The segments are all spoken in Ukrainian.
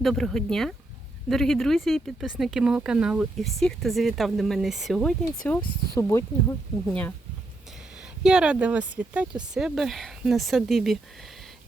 Доброго дня, дорогі друзі і підписники мого каналу і всі, хто завітав до мене сьогодні, цього суботнього дня. Я рада вас вітати у себе на садибі.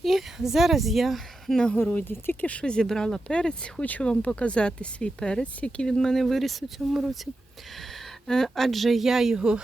І зараз я на городі. Тільки що зібрала перець. Хочу вам показати свій перець, який він в мене виріс у цьому році. Е, Адже я його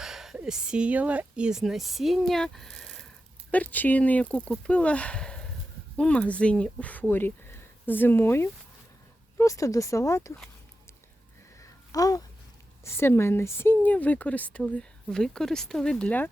сіяла із насіння перчини, яку купила у магазині у форі зимою, просто до салату. А семе насіння використали, використали для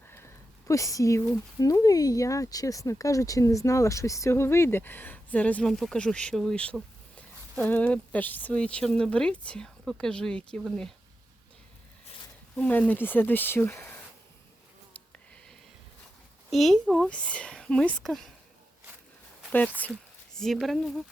посіву. Ну і я, чесно кажучи, не знала, що з цього вийде. Зараз вам покажу, що вийшло. Е, перш свої чорнобривці покажу, які вони у мене після дощу. І ось миска перцю зібраного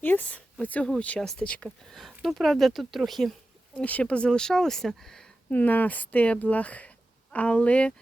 із оцього участочка. Ну, правда, тут трохи ще позалишалося на стеблах, але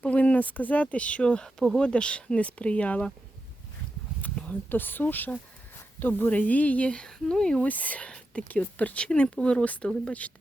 повинна сказати, що погода ж не сприяла. То суша, то буревії. Ну і ось такі от перчини повиростали, бачите,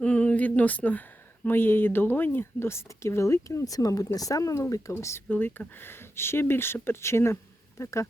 відносно моєї долоні, досить такі великі. Ну, це, мабуть, не саме велика, ось велика. Ще більша перчина така.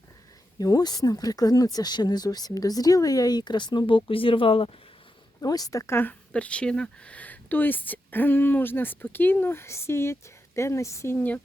І ось, наприклад, ну це ще не зовсім дозріла, я її краснобоку зірвала. Ось така перчина. Тобто можна спокійно сіяти те насіння,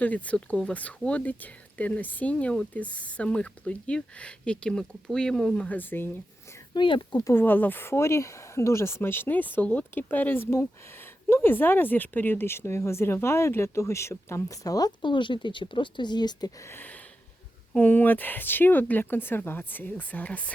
100% сходить, те насіння от із самих плодів, які ми купуємо в магазині. Ну, я б купувала в форі, дуже смачний, солодкий перець був. Ну і зараз я ж періодично його зриваю для того, щоб там в салат положити чи просто з'їсти. От, чи от для консервації зараз.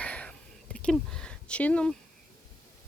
Таким чином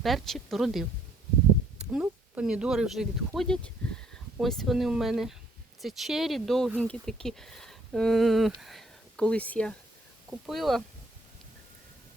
перчик породив. Ну, помідори вже відходять. Ось вони у мене. Це чері, довгенькі такі. Е, колись я купила.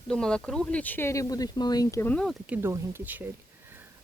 Думала, круглі чері будуть маленькі, воно такі довгенькі чері.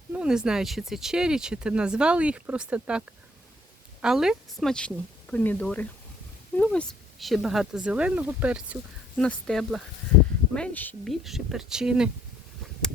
Ну, не знаю, чи це чері, чи це назвали їх просто так. Але смачні помідори. Ну, ось ще багато зеленого перцю на стеблах, менші, більші перчини.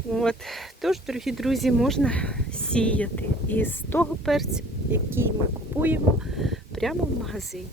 От. Тож, дорогі друзі, можна сіяти із того перцю, який ми купуємо прямо в магазині.